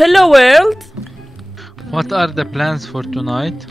Hello world What are the plans for tonight?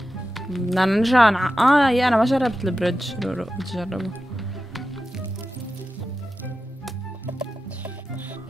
بدنا نرجع نع... آه يا أنا ما جربت ال bridge. رورو بتجربه.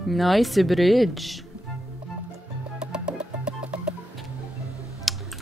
Nice bridge.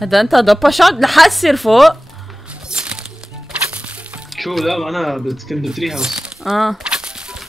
هذا أنت ضبا شوت لحد تصير فوق. شو لا أنا كنت ب tree house آه.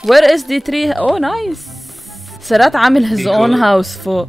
Where is the tree oh nice. سرات عامل his own house فوق.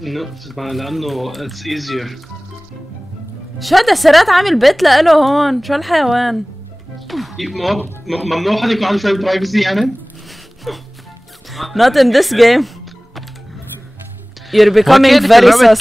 لأنه it's easier شو هذا سرات عامل بيت لإله هون؟ شو الحيوان؟ ممنوع حدا يكون عنده شوية privacy يعني؟ Not in this game. You're becoming very sus.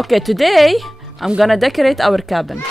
Okay, today I'm gonna decorate our cabin.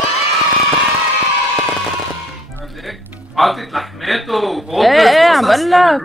حاطط لحماته وهو إيه إيه عم بقول لك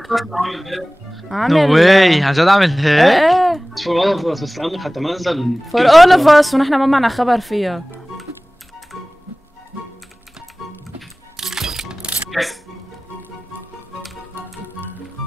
عامل no way عن جد عامل إيه هيك؟ إيه for all of us بس لأنه حتى ما نزل for all of us ونحن ما معنا خبر فيها.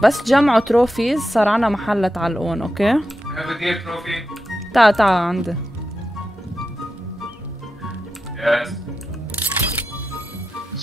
بس جمعوا trophies صار عنا محل تعلقون okay؟ deer trophy تعا تعا عندي. يس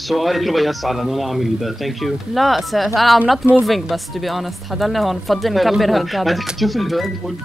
So I تبغى يس على انا اعمل ده ثانك يو لا س... انا ام نوت موفينج بس تو بي اونست حضرنا هون نفضل نكبر هالكعبة هتشوف تشوف البلد قول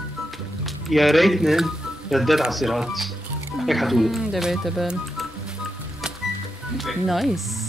يا ريتنا ردات على الصراط هيك هتقول debatable نايس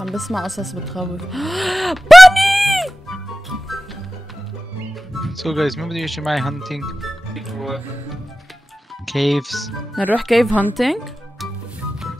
عم بسمع قصص بتخوف باني So guys مين بده يجي معي hunting caves نروح cave hunting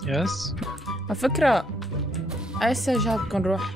yes. على فكرة أي سجا بدكم نروح؟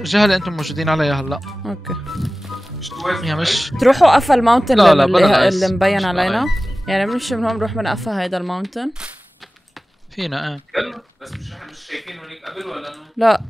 جهل أنتم موجودين عليها هلا. Okay. يا مش تروحوا قفا ال mountain لا، اللي, لا، اللي. اللي مبين علينا. يعني بنمشي من هون بنروح من قفا هيدا ال mountain. فينا إيه بس مش إحنا مش شايفين هونيك قبل ولا لا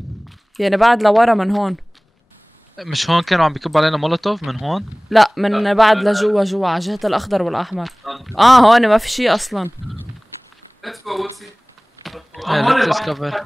يعني بعد لورا من هون. مش هون كانوا عم بيكبوا علينا مولوتوف؟ من هون؟ لا من بعد لجوا جوا على جهة الأخضر والأحمر. آه. هون ما في شيء أصلا. Let's go we'll see Yeah, let's cover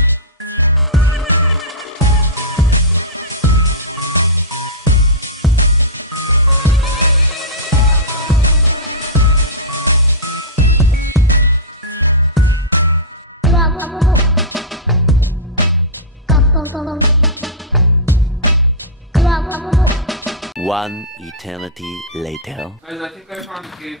eternity later. Guys, I think I found the cave.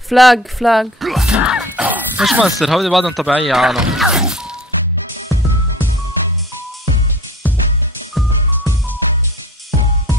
فلاج فلاج مش مونستر هودي بعضهم طبيعية عالم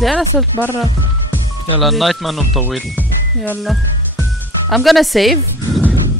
ليه أنا صرت برا يلا النايت منه مطول يلا I'm gonna save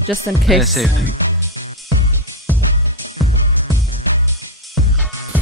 just in إيه case.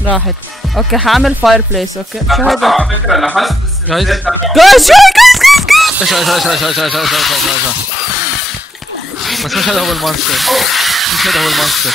راحت. okay حأعمل fireplace okay. شو هيدا؟ على فكره لاحظت بس. جايز جايز جايز إيش إيش إيش إيش إيش إيش إيش إيش إيش بس مش هذا هو ال monster. مش هذا هو ال monster.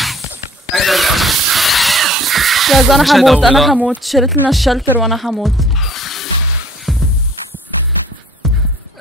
guys أنا حموت أنا. حموت. شلت لنا ال shelter وأنا حموت.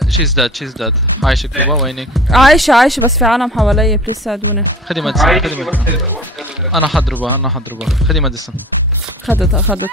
she's dead she's dead عايشة كوبا وينك؟ عايشة عايشة بس في عالم حوالي please ساعدوني. خدي medicine خدي medicine أنا حضربها أنا حضربها. خدي medicine خدت اخدت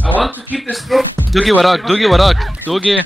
I want to keep this trophy. دوقي وراك دوقي وراك دوقي.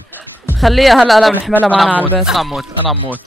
خليها هلا هلا بنحملها معنا على البيت. أنا عم موت أنا عم موت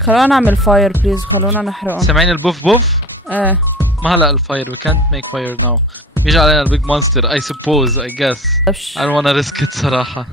خلونا نعمل fireplace خلونا نحرقهم. سامعين البوف بوف؟ إيه. ما هلا ال fire we can't make fire now. يجي علينا ال big monster I suppose I guess I don't wanna risk it صراحة.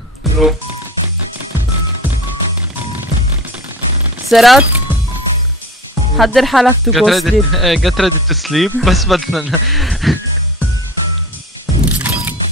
سرات حضر حالك to go sleep get ready to sleep بس بدنا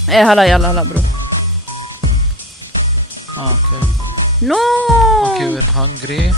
إيه هلا يلا هلا bro okay. no. okay we're hungry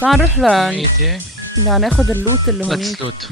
تعال نروح ل لا ناخذ ال loot اللي هونيك loot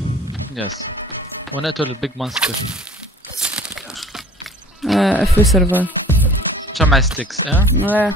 yes ونقتل ال big monster آه if survive جمع sticks آه؟ إيه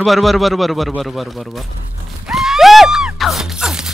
ربا ربا ربا ربا ربا ربا ربا ربا. ربا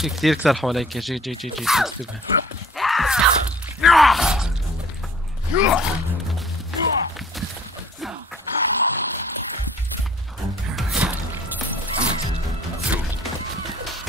في كثير كثر حواليك. جي جي جي جي انتبه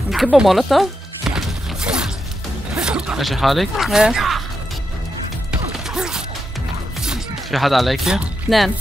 نكبه مولوتوف ماشي حالك. إيه. في حدا عليكي اثنين.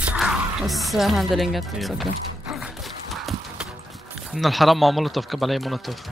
بس handling it okay من الحرام مع مولوتوف كب علي مولوتوف.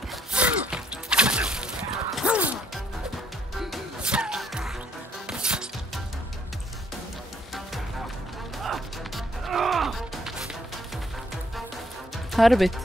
هربت.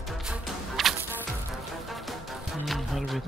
هربت.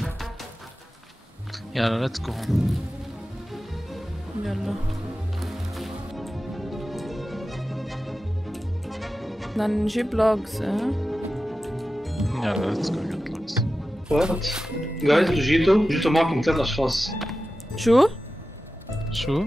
يلا ليتس جو يلا. بدنا نجيب لوجز آه؟ يلا ليتس جو جيت لوكس وات جايز جيتوا جيتوا معكم ثلاث اشخاص شو؟ شو؟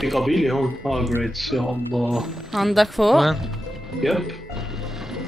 في قبيله هون آه جريت يا الله عندك فوق؟ وين؟ يب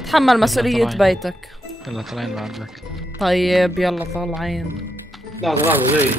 تحمل مسؤولية. بيتك يلا طلعين لعندك طيب يلا طالعين لحظه لحظه جاي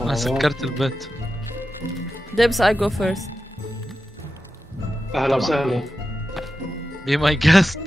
أنا سكرت البيت دبس I go first. أهلا وسهلا بي ماي جاست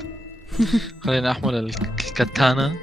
خليني أحمل الكتانة.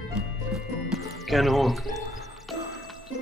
كان هون.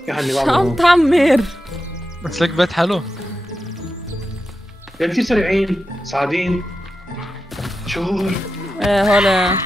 كحلي شو تعمر؟ بس لك بيت حلو. كثير سريعين صعبين شهور. إيه هلا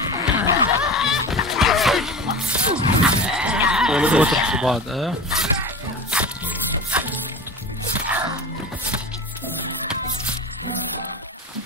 بدو تحكوا بعض إيه.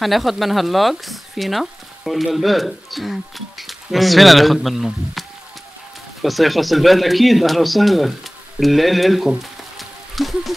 هناخد من هاللوجز فينا. ولا البيت؟ بس فينا ناخذ منهم بس يخلص البيت أكيد أهلا وسهلا. الليل لكم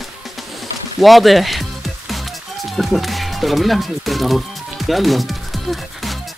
واضح. ترى مين يلا.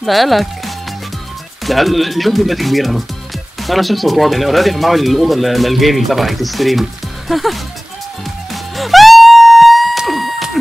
لإلك لعل شوف البيت كبير أنا أنا شخص متواضع يعني already عم اعمل الأوضة لل- لل gaming تبعي ال stream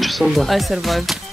شو صار؟ ده؟ I survived.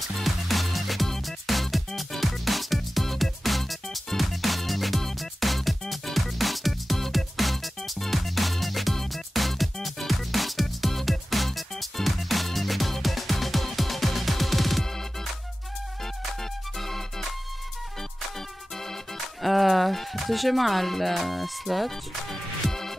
آه تجي مع السلادج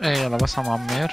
إيه يلا بس عم عمير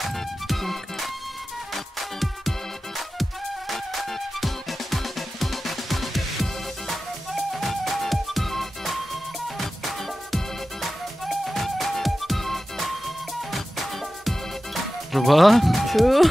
ربا. شو؟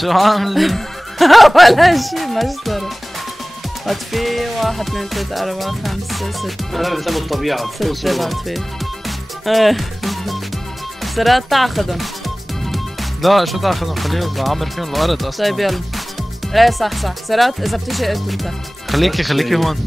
شو عاملة؟ ولا شيء مجزرة بعد في واحد اثنين ثلاثة أربعة خمسة ستة. أنا بسمي الطبيعة. ستة بعد في إيه. سرقت تأخذهم. لا شو تأخذهم؟ خليهم بعمر فيهم الأرض أصلا. طيب يلا. إيه صح صح. سرقت إذا بتجي قلت أنت. خليكي خليكي هون.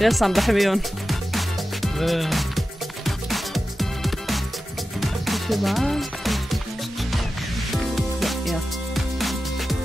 يس عم بحميهم. في شي بعد؟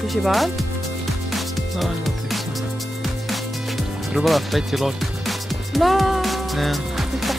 في شي بعد؟ لا. ربا لفيتي لوك لا.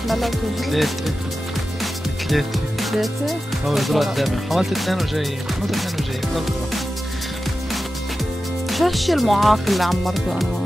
ثلاثة. ثلاثة. ثلاثة. هو يضل قدامي. حملت اثنين وجايين. حملت اثنين وجايين. شو هالشي المعاق اللي عمرته أنا؟ هون.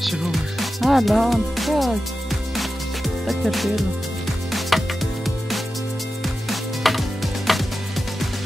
شو هو؟ هذا هون فاز. فكر شيله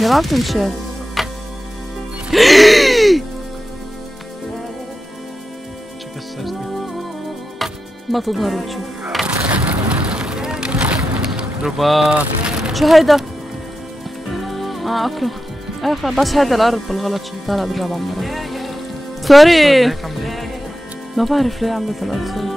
يا ما بتنشال ما تظهر وتشوف ربا. شو هيدا؟ آه okay. إيه خلاص بس هيدا الأرض بالغلط شلتها لا برجع بعمرها sorry ما بعرف ليه عملت الأرض sorry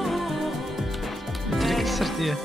أنت ليه كسرتيها؟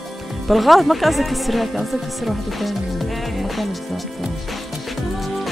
بالغلط ما كان قصدي كسر هيك قصدي كسر واحدة تانية. ما كانت ظابطة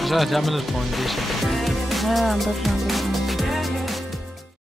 رجعت اعمل الفاونديشن. إيه عم برجع عم برجع